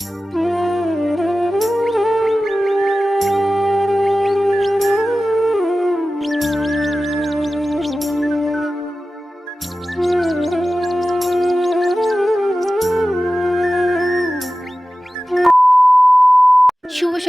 Mm-hmm.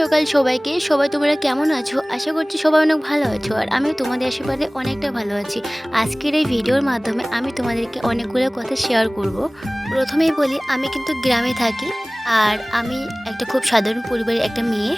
সকাল সবাইকে। সবাই, তোমরা কেমন আছো? আশা করছি সবাই অনেক ভালো আছো। আর আমি তোমাদের আশীর্বাদে অনেকটা ভালো আছি। আজকের এই ভিডিওর মাধ্যমে আমি তোমাদেরকে অনেকগুলো কথা শেয়ার করব। প্রথমেই বলি, আমি কিন্তু গ্রামে থাকি। আর আমি একটা খুব সাধারণ পরিবারের একটা মেয়ে।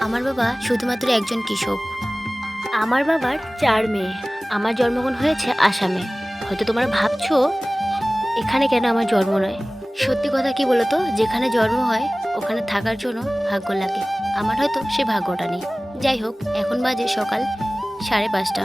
আমার বাবা শুধুমাত্র একজন কৃষক। আমার বাবার চার মেয়ে। আমার জন্মগ্রহণ হয়েছে আসামে। হয়তো তোমরা ভাবছ, এখানে কেন আমার জন্ম নয়? সত্যি কথা কি বলতো? যেখানে জন্ম হয়, ওখানে থাকার জন্য ভাগ্য লাগে। আমার হয়তো সে ভাগ্যটা নেই। যাই হোক, এখন বাজে সকাল সাড়ে পাঁচটা।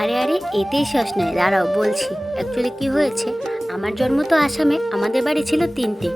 আরে আরে, এতেই শেষ নয়, দাঁড়াও, বলছি। অ্যাকচুয়ালি কি হয়েছে? আমার জন্ম তো আসামে, আমাদের বাড়ি ছিল তিনটে।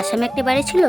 আসামে একটা বাড়ি ছিল,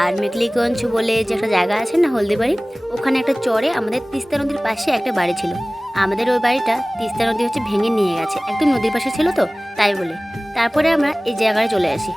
আর মেকলিগঞ্জ বলে যে একটা জায়গা আছে না হলদিবাড়ি ওখানে একটা চরে আমাদের তিস্তা নদীর পাশে একটা বাড়ি ছিল। আমাদের ওই বাড়িটা তিস্তা নদী হচ্ছে ভেঙে নিয়ে গেছে। একদম নদীর পাশে ছিল তো, তাই বলে। তারপরে আমরা এই জায়গায় চলে আসি।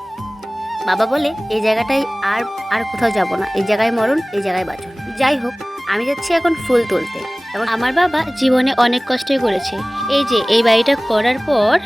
বাবা বলে, এই জায়গাটায় আর আর কোথাও যাব না। এই জায়গায় মরণ, এই জায়গায় বাঁচন। যাই হোক, আমি যাচ্ছি এখন ফুল তুলতে। এবং আমার বাবা জীবনে অনেক কষ্টই করেছে। এই যে, এই বাড়িটা করার পর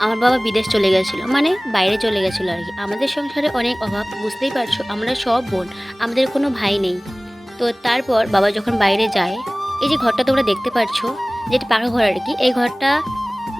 আমার বাবা বিদেশ চলে গেছিল। মানে বাইরে চলে গেছিল আর কি। আমাদের সংসারে অনেক অভাব, বুঝতেই পারছ? আমরা সব বোন, আমাদের কোনো ভাই নেই। তো তারপর বাবা যখন বাইরে যায়, এই যে ঘরটা তোমরা দেখতে পাচ্ছ যেটা পাকা ঘর আর কি, এই ঘরটা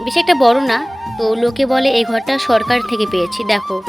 বেশি একটা বড় না। তো লোকে বলে এই ঘরটা সরকার থেকে পেয়েছি। দেখো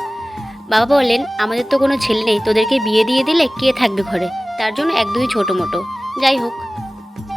বাবা বলেন আমাদের তো কোনো ছেলে নেই, তোদেরকে বিয়ে দিয়ে দিলে কে থাকবে ঘরে? তার জন্য এক দুই ছোটো মোটো। যাই হোক,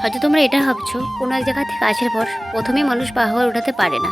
হয়তো তোমরা এটা ভাবছ, কোনো এক জায়গা থেকে আসার পর প্রথমে মানুষ পাহাড় উঠাতে পারে না।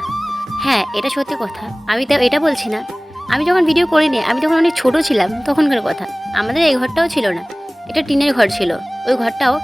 হ্যাঁ এটা সত্যি কথা। আমি তো, এটা বলছি না। আমি যখন ভিডিও করিনি, আমি তখন অনেক ছোটো ছিলাম, তখনকার কথা। আমাদের এই ঘরটাও ছিল না। এটা টিনের ঘর ছিল। ওই ঘরটাও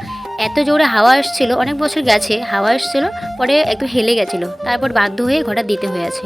এত জোরে হাওয়া আসছিল অনেক বছর গেছে, হাওয়া আসছিল পরে একটু হেলে গেছিল। তারপর বাধ্য হয়ে ঘরটা দিতে হয়েছে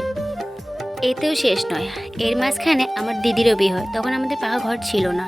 এতেও শেষ নয়। এর মাঝখানে আমার দিদিরও বিয়ে হয়। তখন আমাদের পাকা ঘর ছিল না।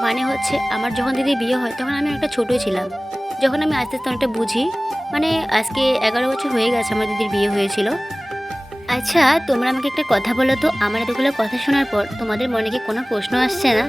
মানে হচ্ছে আমার যখন দিদির বিয়ে হয়, তখন আমি একটা ছোটো ছিলাম। যখন আমি আস্তে আস্তে অনেকটা বুঝি মানে আজকে এগারো বছর হয়ে গেছে আমার দিদির বিয়ে হয়েছিল। আচ্ছা তোমরা আমাকে একটা কথা বলো তো। আমার এতগুলো কথা শোনার পর তোমাদের মনে কি কোনো প্রশ্ন আসছে না?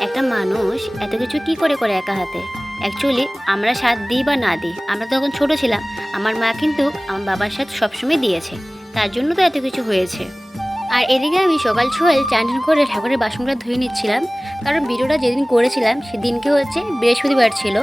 একটা মানুষ এত কিছু কি করে করে একা হাতে? অ্যাকচুয়ালি আমরা সাথ দিই বা না দিই, আমরা তখন ছোট ছিলাম। আমার মা কিন্তু আমার বাবার সাথে সবসময় দিয়েছে। তার জন্য তো এত কিছু হয়েছে। আর এদিকে আমি সকাল সকাল চান করে ঠাকুরের বাসনটা ধুয়ে নিচ্ছিলাম। কারণ ভিডিওটা যেদিন করেছিলাম সেদিনকে হচ্ছে বৃহস্পতিবার ছিল।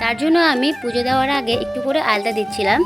তার জন্য আমি পুজো দেওয়ার আগে একটু করে আলতা দিচ্ছিলাম।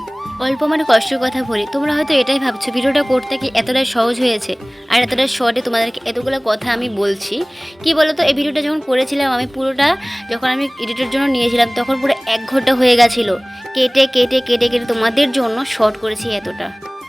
অল্প মানে কষ্টের কথা বলি, তোমরা হয়তো এটাই ভাবছ, ভিডিওটা করতে কি এতটাই সহজ হয়েছে? আর এতটা শর্টে তোমাদেরকে এতগুলো কথা আমি বলছি। কি বলো তো এই ভিডিওটা যখন করেছিলাম, আমি পুরোটা যখন আমি এডিটের জন্য নিয়েছিলাম, তখন পুরো এক ঘণ্টা হয়ে গেছিল। কেটে কেটে কেটে কেটে তোমাদের জন্য শর্ট করেছি এতটা।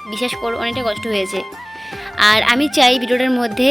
বিশ্বাস করো, অনেকটা কষ্ট হয়েছে। আর আমি চাই ভিডিওটার মধ্যে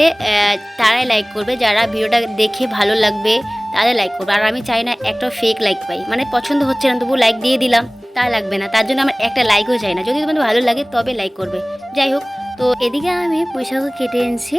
তারাই লাইক করবে, যারা ভিডিওটা দেখে ভালো লাগবে তাদের লাইক করবে। আর আমি চাই না একটা ফেক লাইক পাই। মানে পছন্দ হচ্ছে না তবু লাইক দিয়ে দিলাম তা লাগবে না। তার জন্য আমার একটা লাইকও চাই না। যদি তোমাদের ভালো লাগে, তবে লাইক করবে। যাই হোক, তো এদিকে আমি পুঁইশাকও কেটে এনেছি।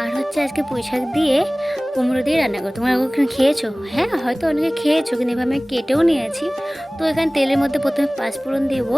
আর হচ্ছে আজকে পুঁইশাক দিয়ে কুমড়ো দিয়ে রান্না করো তোমরা ওখানে খেয়েছো? হ্যাঁ হয়তো অনেকে খেয়েছো, কিন্তু এভাবে আমি কেটেও নিয়েছি। তো এখানে তেলের মধ্যে প্রথমে পাঁচফোড়ন দেবো,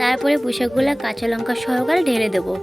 তারপরে পুঁইশাকগুলো কাঁচা লঙ্কা সহকারে ঢেলে দেবো।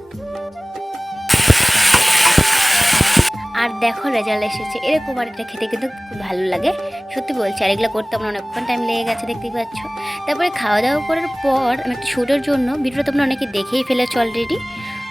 আর দেখো রেজাল্ট এসেছে। এরকম আর এটা খেতে কিন্তু খুব ভালো লাগে। সত্যি বলছি, আর এগুলো করতে আমার অনেকক্ষণ টাইম লেগে গেছে, দেখতেই পাচ্ছ। তারপরে খাওয়া দাওয়া করার পর, আমি একটা শ্যুটের জন্য, ভিডিওটা তোমরা অনেকে দেখেই ফেলেছো অলরেডি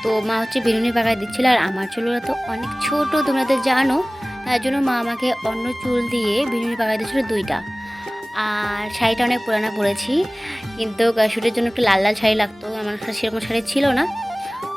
তো মা হচ্ছে বিরুনি পাকায় দিচ্ছিল, আর আমার চুলগুলো তো অনেক ছোট, তোমরা তো জানো। তার জন্য মা আমাকে অন্য চুল দিয়ে বিরুনি পাকায় দিচ্ছিল দুইটা। আর শাড়িটা অনেক পুরানো পরেছি, কিন্তু শ্যুটের জন্য একটু লাল লাল শাড়ি লাগতো, আমার সেরকম শাড়ি ছিল না।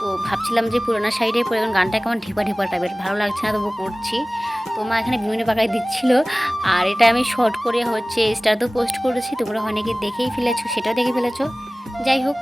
তো ভাবছিলাম যে পুরোনো সাইডে পরে এখন গানটা কেমন ঢিপা ঢিপা টাইপের ভালো লাগছে না তবু করছি তো মা এখানে বিভিন্ন পাকায় দিচ্ছিল। আর এটা আমি শর্ট করে হচ্ছে স্টার তো পোস্ট করেছি। তোমরা অনেকে দেখেই ফেলেছো, সেটাও দেখে ফেলেছো। যাই হোক,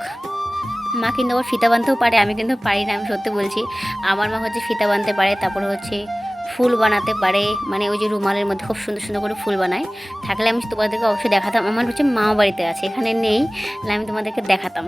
মা কিন্তু আবার ফিতা বাঁধতেও পারে, আমি কিন্তু পারি না, আমি সত্যি বলছি। আমার মা হচ্ছে ফিতা বাঁধতে পারে, তারপরে হচ্ছে ফুল বানাতে পারে। মানে ওই যে রুমালের মধ্যে খুব সুন্দর সুন্দর করে ফুল বানায়। থাকলে আমি তোমাদেরকে অবশ্যই দেখাতাম। আমার হচ্ছে মা বাড়িতে আছে, এখানে নেই। আমি তোমাদেরকে দেখাতাম।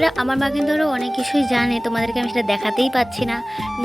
তাছাড়া আমার মা কিন্তু আরও অনেক কিছুই জানে তোমাদেরকে আমি সেটা দেখাতেই পাচ্ছি না।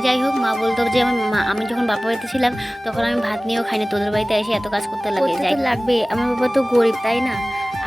যাই হোক মা বলতো যে আমার মা আমি যখন বাপা বাড়িতে ছিলাম তখন আমি ভাত নিয়েও খাইনি তোদের বাড়িতে এসে এত কাজ করতে লাগে যাই লাগবে আমার বাবা তো গরিব তাই না?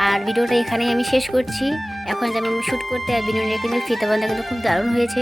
আর ভিডিওটা এখানেই আমি শেষ করছি এখন যেমন আমি শ্যুট করতে আর বিনোদনের কিন্তু ফিতাবন্ধা কিন্তু খুব দারুণ হয়েছে।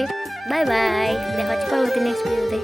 বাই বাই দেখা হচ্ছে পরবর্তী নেক্সট ভিডিওতে